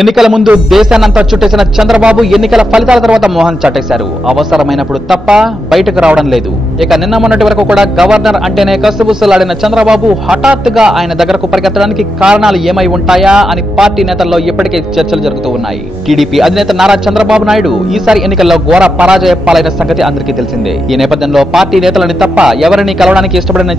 ఎన్నికల ముందు దేశాన్నంతా చుట్టేసిన చంద్రబాబు ఎన్నికల ఫలితాల తర్వాత మోహన్ చాటేశారు. అవసరమైనప్పుడు తప్ప బయటకు రావడం లేదు. ఇక నిన్న మొన్నటి వరకు కూడా గవర్నర్ అంటేనే కసుబుసలాడిన చంద్రబాబు హఠాత్తుగా ఆయన దగ్గరకు పరిగెత్తడానికి కారణాలు ఏమై ఉంటాయా అని పార్టీ నేతల్లో ఇప్పటికే చర్చలు జరుగుతూ ఉన్నాయి. టీడీపీ అధినేత నారా చంద్రబాబు నాయుడు ఈసారి ఎన్నికల్లో ఘోర పరాజయ పాలైన సంగతి అందరికీ తెలిసిందే. ఈ నేపథ్యంలో పార్టీ నేతలని తప్ప ఎవరిని కలవడానికి ఇష్టపడిన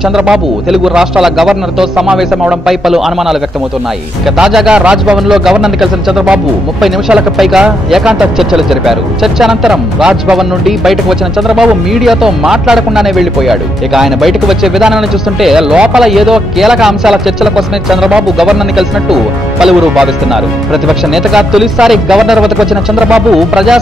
చంద్రబాబు తెలుగు రాష్ట్రాల గవర్నర్తో సమావేశం అవడంపై పలు అనుమానాలు వ్యక్తమవుతున్నాయి. ఇక తాజాగా రాజ్భవన్లో గవర్నర్ని కలిసిన చంద్రబాబు ముప్పై నిమిషాలకు పైగా ఏకాంత చర్చలు జరిపారు. చర్చ అనంతరం రాజ్భవన్ నుండి బయటకు వచ్చిన చంద్రబాబు మీడియాతో మాట్లాడకుండానే వెళ్ళిపోయాడు ఇక ఆయన బయటకు వచ్చే విధానాన్ని చూస్తుంటే లోపల ఏదో కీలక అంశాల చర్చల కోసమే చంద్రబాబు గవర్నర్ని కలిసినట్టు పలువురు భావిస్తున్నారు ప్రతిపక్ష నేతగా తొలిసారి గవర్నర్ వద్దకు వచ్చిన చంద్రబాబు ప్రజా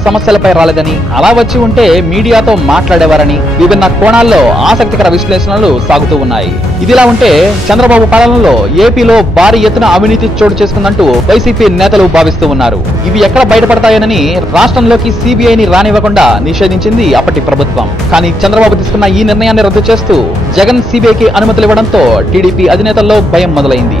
సమస్యలపై రాలేదని అలా వచ్చి ఉంటే మీడియాతో మాట్లాడేవారని విభిన్న కోణాల్లో ఆసక్తికర విశ్లేషణలు సాగుతూ ఉన్నాయి. ఇదిలా ఉంటే చంద్రబాబు పాలనలో ఏపీలో భారీ ఎత్తున అవినీతి చోటు చేసుకుందంటూ వైసీపీ నేతలు భావిస్తూ ఉన్నారు. ఇవి ఎక్కడ బయటపడతాయనని రాష్ట్రంలోకి సిబిఐని రానివ్వకుండా నిషేధించింది అప్పటి ప్రభుత్వం. కానీ చంద్రబాబు తీసుకున్న ఈ నిర్ణయాన్ని రద్దు చేస్తూ జగన్ సిబిఐకి అనుమతులు ఇవ్వడంతో టీడీపీ అధినేతల్లో భయం మొదలైంది.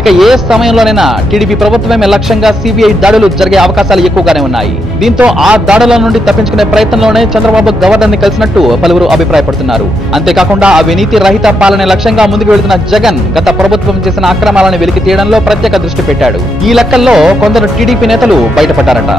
ఇక ఏ సమయంలోనైనా టీడీపీ ప్రభుత్వమే లక్ష్యంగా సిబిఐ దాడులు జరిగే అవకాశాలు ఎక్కువగానే ఉన్నాయి. దీంతో ఆ దాడుల నుండి తప్పించుకునే ప్రయత్నంలోనే చంద్రబాబు గవర్నర్ని కలిసినట్టు పలువురు అభిప్రాయపడుతున్నారు. అంతేకాకుండా అవినీతి రహిత పాలన లక్ష్యంగా ముందుకు వెళుతున్న జగన్ గత ప్రభుత్వం చేసిన అక్రమాలను వెలికి తీయడంలో ప్రత్యేక దృష్టి పెట్టాడు. ఈ లెక్కల్లో కొందరు టీడీపీ నేతలు బయటపడ్డారట.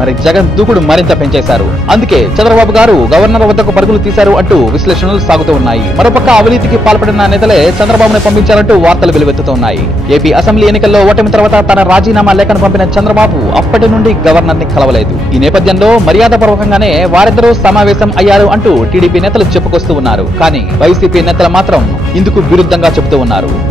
మరి జగన్ దూకుడు మరింత పెంచేశారు. అందుకే చంద్రబాబు గారు గవర్నర్ వద్దకు పరుగులు తీశారు అంటూ విశ్లేషణలు సాగుతూ ఉన్నాయి. మరోపక్క అవినీతికి పాల్పడిన నేతలే చంద్రబాబును పంపించారంటూ వార్తలు వెలువెత్తుతున్నాయి ఏపీ అసెంబ్లీ ఎన్నికల్లో ఓటమి తర్వాత తన రాజీనామా లేఖను పంపిన చంద్రబాబు అప్పటి నుండి గవర్నర్ని కలవలేదు. ఈ నేపథ్యంలో మర్యాదపూర్వకంగానే వారిద్దరూ సమావేశం అయ్యారు అంటూ టీడీపీ నేతలు చెప్పుకొస్తూ ఉన్నారు. కానీ వైసీపీ నేతలు మాత్రం ఇందుకు విరుద్ధంగా చెబుతూ ఉన్నారు.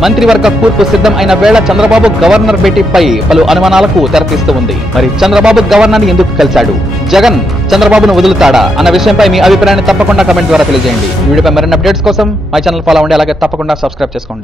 మంత్రివర్గ కూర్పు సిద్ధం అయిన వేళ చంద్రబాబు గవర్నర్ భేటీపై పలు అనుమానాలకు తెరపిస్తూ ఉంది. మరి చంద్రబాబు గవర్నర్ని ఎందుకు కలిశాడు? జగన్ చంద్రబాబును వదులుతాడా? అన్న విషయంపై మీ అభిప్రాయాన్ని తప్పకుండా కమెంట్ ద్వారా తెలియజేయండి. వీడియోపై మరిన్ని అప్డేట్స్ కోసం మై ఛానల్ ఫాలో అవ్వండి. అలాగే తప్పకుండా సబ్స్క్రైబ్ చేసుకోండి.